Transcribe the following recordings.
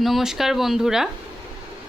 নমস্কার বন্ধুরা,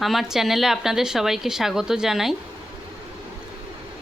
আমার চ্যানেলে আপনাদের সবাইকে স্বাগত জানাই।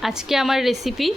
আজকে আমার রেসিপি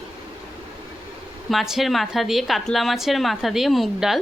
মাছের মাথা দিয়ে, কাতলা মাছের মাথা দিয়ে মুগ ডাল।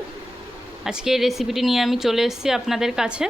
আজকে এই রেসিপিটি নিয়ে আমি চলে এসেছি আপনাদের কাছে।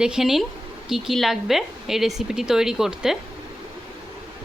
দেখে নিন কি কি লাগবে এই রেসিপিটি তৈরি করতে।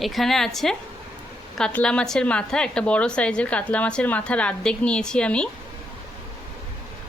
এখানে আছে কাতলা মাছের মাথা, একটা বড় সাইজের কাতলা মাছের মাথার আর্ধেক নিয়েছি আমি।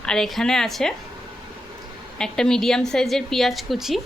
আর এখানে আছে একটা মিডিয়াম সাইজের পেঁয়াজ কুচি,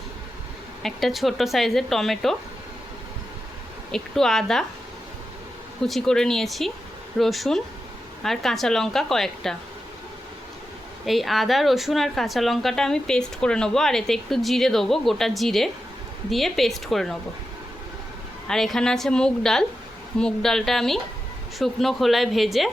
একটা ছোট সাইজের টমেটো, একটু আদা কুচি করে নিয়েছি, রসুন আর কাঁচা লঙ্কা কয়েকটা। এই আদা, রসুন আর কাঁচা লঙ্কাটা আমি পেস্ট করে নেব আর এতে একটু জিরে দেবো, গোটা জিরে দিয়ে পেস্ট করে নেব। আর এখানে আছে মুগ ডাল। মুগ ডালটা আমি শুকনো খোলায় ভেজে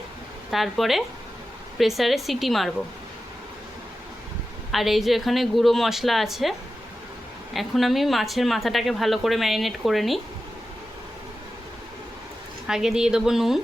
তারপরে প্রেসারে সিটি মারবো। আর এই যে এখানে গুঁড়ো মশলা আছে, এখন আমি মাছের মাথাটাকে ভালো করে ম্যারিনেট করে নিই। আগে দিয়ে দেবো নুন।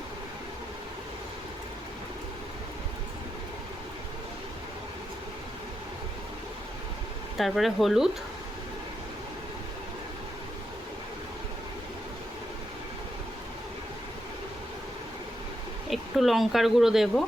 তারপরে হলুদ। একটু লঙ্কার গুঁড়ো দেবো।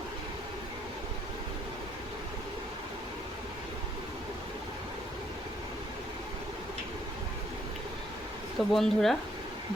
তো বন্ধুরা,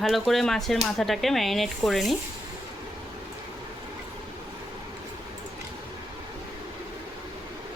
ভালো করে মাছের মাথাটাকে ম্যারিনেট করে নিই।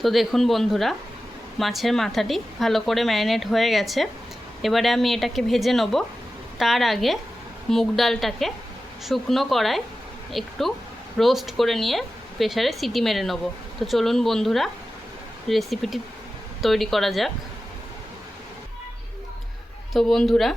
তো দেখুন বন্ধুরা, মাছের মাথাটি ভালো করে ম্যারিনেট হয়ে গেছে। এবারে আমি এটাকে ভেজে নেব। তার আগে মুগ ডালটাকে শুকনো কড়ায় একটু রোস্ট করে নিয়ে প্রেশারে সিটি মেরে নেব। তো চলুন বন্ধুরা, রেসিপিটি তৈরি করা যাক। তো বন্ধুরা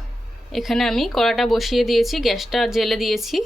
এখানে আমি কড়াটা বসিয়ে দিয়েছি, গ্যাসটা জেলে দিয়েছি।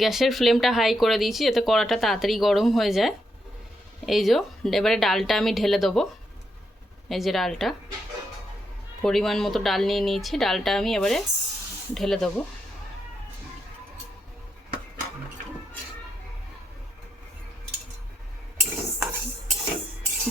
গ্যাসের ফ্লেমটা হাই করে দিয়েছি যাতে কড়াটা তাড়াতাড়ি গরম হয়ে যায়। এই যে, এবারে ডালটা আমি ঢেলে দেবো। এই যে ডালটা, পরিমাণ মতো ডাল নিয়ে নিয়েছি, ডালটা আমি এবারে ঢেলে দেবো।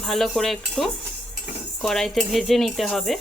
ভালো করে একটু কড়াইতে ভেজে নিতে হবে।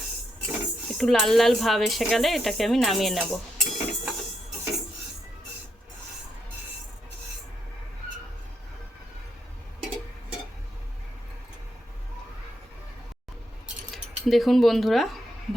একটু লাল লাল ভাব এসে গেলে এটাকে আমি নামিয়ে নেব। দেখুন বন্ধুরা,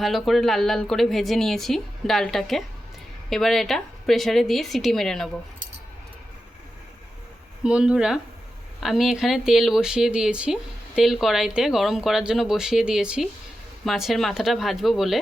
ভালো করে লাল লাল করে ভেজে নিয়েছি ডালটাকে। এবার এটা প্রেসারে দিয়ে সিটি মেরে নেব। বন্ধুরা, আমি এখানে তেল বসিয়ে দিয়েছি। তেল কড়াইতে গরম করার জন্য বসিয়ে দিয়েছি। মাছের মাথাটা ভাজবো বলে।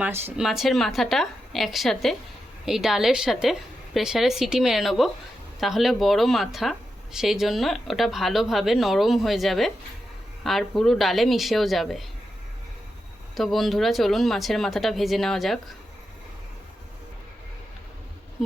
মাছ, মাছের মাথাটা একসাথে, এই ডালের সাথে প্রেসারে সিটি মেরে নেব। তাহলে বড় মাথা, সেই জন্য ওটা ভালোভাবে নরম হয়ে যাবে আর পুরো ডালে মিশেও যাবে। তো বন্ধুরা, চলুন মাছের মাথাটা ভেজে নেওয়া যাক।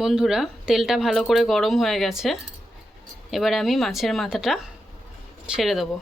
বন্ধুরা, তেলটা ভালো করে গরম হয়ে গেছে। এবারে আমি মাছের মাথাটা ছেড়ে দেবো।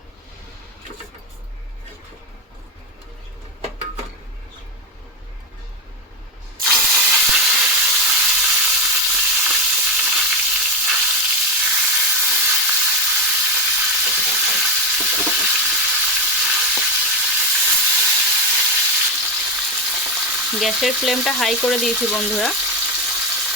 গ্যাসের ফ্লেমটা হাই করে দিয়েছি বন্ধুরা।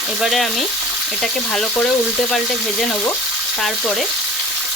এবারে আমি এটাকে ভালো করে উল্টে পাল্টে ভেজে নেব। তারপরে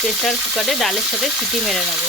প্রেসার কুকারে ডালের সাথে সিটি মেরে নেব।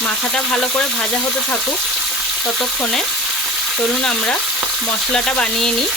মাথাটা ভালো করে ভাজা হতে থাকুক। ততক্ষণে চলুন আমরা মশলাটা বানিয়ে নিই।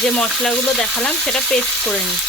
যে মশলাগুলো দেখালাম সেটা পেস্ট করে নিই।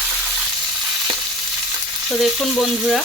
তো দেখুন বন্ধুরা,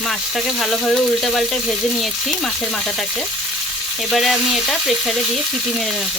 মাছটাকে ভালোভাবে উল্টে পাল্টে ভেজে নিয়েছি মাছের মাথাটাকে। এবারে আমি এটা প্রেশারে দিয়ে সিটি মেরে নেব।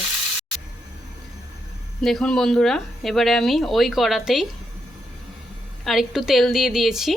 দেখুন বন্ধুরা, এবারে আমি ওই কড়াতেই আর একটু তেল দিয়ে দিয়েছি।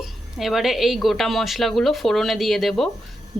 এবারে এই গোটা মশলাগুলো ফোড়নে দিয়ে দেব,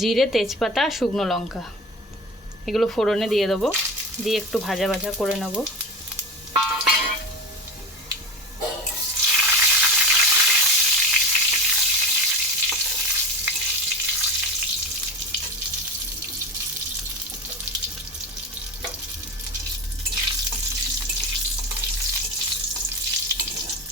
জিরে, তেজপাতা, শুকনো লঙ্কা। এগুলো ফোড়নে দিয়ে দেবো, দিয়ে একটু ভাজা ভাজা করে নেব।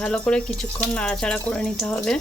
ভালো করে কিছুক্ষণ নাড়াচাড়া করে নিতে হবে।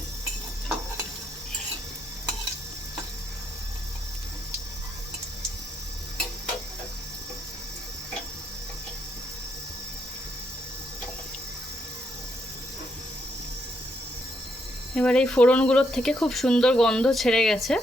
এবারে এই ফোড়নগুলোর থেকে খুব সুন্দর গন্ধ ছেড়ে গেছে।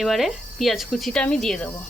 এবারে পেঁয়াজ কুচিটা আমি দিয়ে দেবো।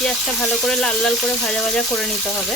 পেঁয়াজটা ভালো করে লাল লাল করে ভাজা ভাজা করে নিতে হবে।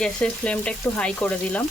গ্যাসের ফ্লেমটা একটু হাই করে দিলাম।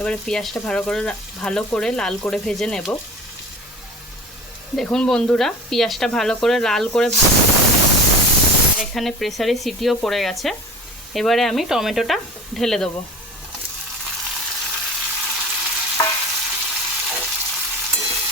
এবারে পেঁয়াজটা ভালো করে ভালো করে লাল করে ভেজে নেব। দেখুন বন্ধুরা, পেঁয়াজটা ভালো করে লাল করে আর এখানে প্রেসারে সিটিও পড়ে গেছে। এবারে আমি টমেটোটা ঢেলে দেবো।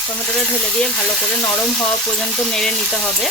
টমেটোটা ঢেলে দিয়ে ভালো করে নরম হওয়া পর্যন্ত নেড়ে নিতে হবে।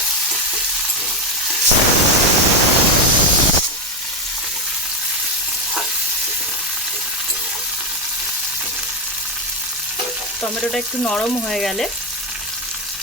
টমেটোটা একটু নরম হয়ে গেলে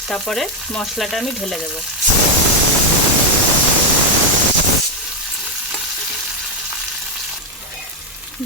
তারপরে মশলাটা আমি ঢেলে দেব।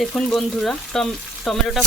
দেখুন বন্ধুরা, টম, টমেটোটা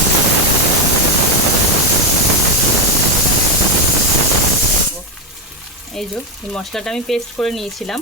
এই যে, এই মশলাটা আমি পেস্ট করে নিয়েছিলাম,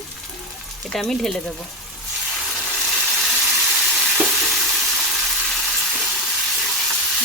এটা আমি ঢেলে দেব।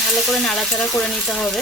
ভালো করে নাড়াচাড়া করে নিতে হবে।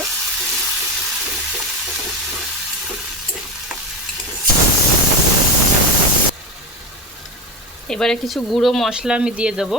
এবারে কিছু গুঁড়ো মশলা আমি দিয়ে দেবো।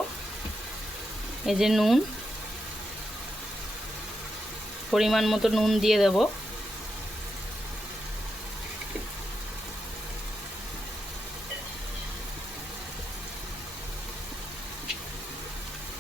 এই যে নুন। পরিমাণ মতো নুন দিয়ে দেব।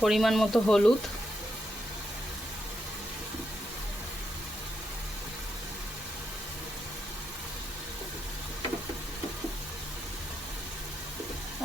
পরিমাণ মতো হলুদ।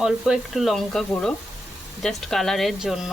অল্প একটু লঙ্কা গুঁড়ো জাস্ট কালারের জন্য।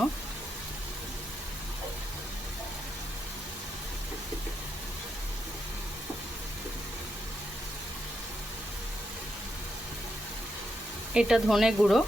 এটা ধনে গুঁড়ো।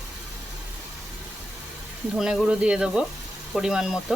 ধনে গুঁড়ো দিয়ে দেবো পরিমাণ মতো।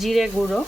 জিরে গুঁড়ো।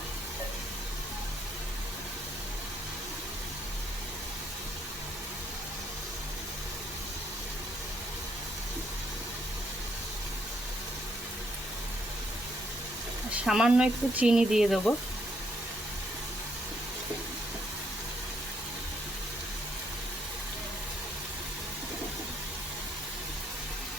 সামান্য একটু চিনি দিয়ে দেবো।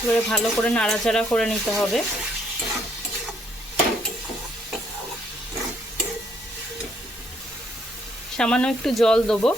এবারে ভালো করে নাড়াচাড়া করে নিতে হবে। সামান্য একটু জল দেবো।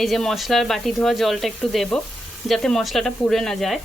এই যে মশলার বাটি ধোয়া জলটা একটু দেব, যাতে মশলাটা পুড়ে না যায়।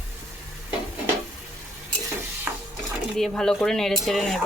দিয়ে ভালো করে নেড়ে চেড়ে নেব।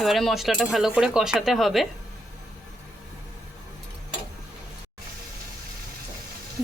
এবারে মশলাটা ভালো করে কষাতে হবে।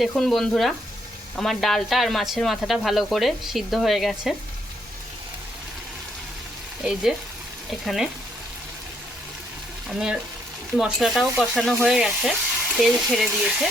দেখুন বন্ধুরা, আমার ডালটা আর মাছের মাথাটা ভালো করে সিদ্ধ হয়ে গেছে। এই যে এখানে আমি মশলাটাও কষানো হয়ে গেছে, তেল ছেড়ে দিয়েছে।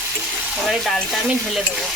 এবারে ডালটা আমি ঢেলে দেবো।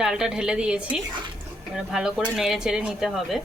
ডালটা ঢেলে দিয়েছি। ভালো করে নেড়ে চেড়ে নিতে হবে।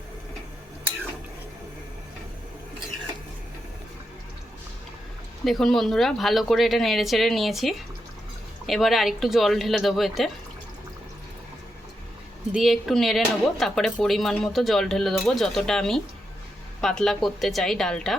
দেখুন বন্ধুরা, ভালো করে এটা নেড়ে চেড়ে নিয়েছি। এবারে আরেকটু জল ঢেলে দেবো এতে। দিয়ে একটু নেড়ে নেব, তারপরে পরিমাণ মতো জল ঢেলে দেবো, যতটা আমি পাতলা করতে চাই ডালটা।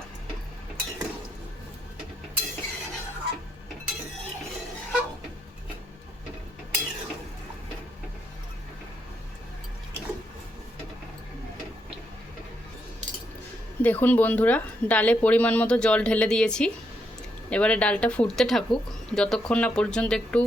দেখুন বন্ধুরা, ডালে পরিমাণ মতো জল ঢেলে দিয়েছি। এবারে ডালটা ফুটতে থাকুক, যতক্ষণ না পর্যন্ত একটু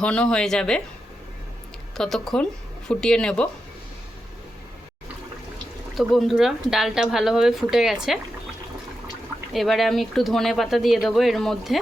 ঘন হয়ে যাবে, ততক্ষণ ফুটিয়ে নেব। তো বন্ধুরা, ডালটা ভালোভাবে ফুটে গেছে। এবারে আমি একটু ধনে পাতা দিয়ে দেবো এর মধ্যে।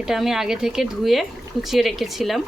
এটা আমি আগে থেকে ধুয়ে কুচিয়ে রেখেছিলাম।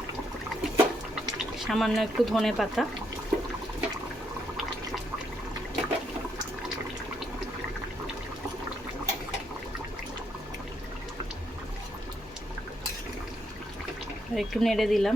সামান্য একটু ধনে পাতা। একটু নেড়ে দিলাম।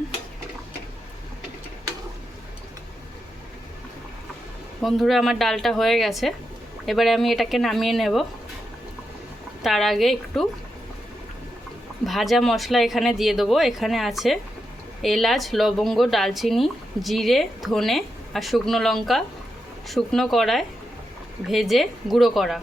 বন্ধুরা, আমার ডালটা হয়ে গেছে। এবারে আমি এটাকে নামিয়ে নেব। তার আগে একটু ভাজা মশলা এখানে দিয়ে দেবো। এখানে আছে এলাচ, লবঙ্গ, ডালচিনি, জিরে, ধনে আর শুকনো লঙ্কা। শুকনো কড়ায় ভেজে গুঁড়ো করা।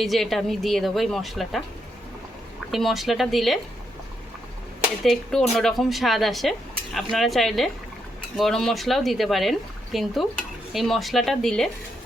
এই যে এটা আমি দিয়ে দেবো এই মশলাটা। এই মশলাটা দিলে এতে একটু অন্যরকম স্বাদ আসে। আপনারা চাইলে গরম মশলাও দিতে পারেন, কিন্তু এই মশলাটা দিলে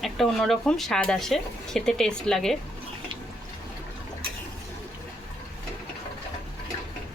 একটা অন্যরকম স্বাদ আসে, খেতে টেস্ট লাগে।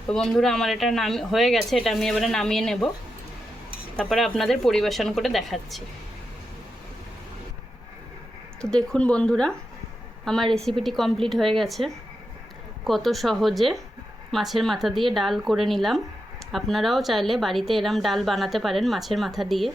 তো বন্ধুরা, আমার এটা নাম হয়ে গেছে, এটা আমি এবারে নামিয়ে নেব। তারপরে আপনাদের পরিবেশন করে দেখাচ্ছি। তো দেখুন বন্ধুরা, আমার রেসিপিটি কমপ্লিট হয়ে গেছে। কত সহজে মাছের মাথা দিয়ে ডাল করে নিলাম। আপনারাও চাইলে বাড়িতে এরম ডাল বানাতে পারেন মাছের মাথা দিয়ে।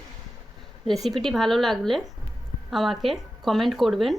রেসিপিটি ভালো লাগলে আমাকে কমেন্ট করবেন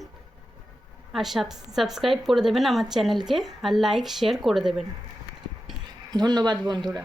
আর সাবস্ক্রাইব করে দেবেন আমার চ্যানেলকে আর লাইক, শেয়ার করে দেবেন। ধন্যবাদ বন্ধুরা।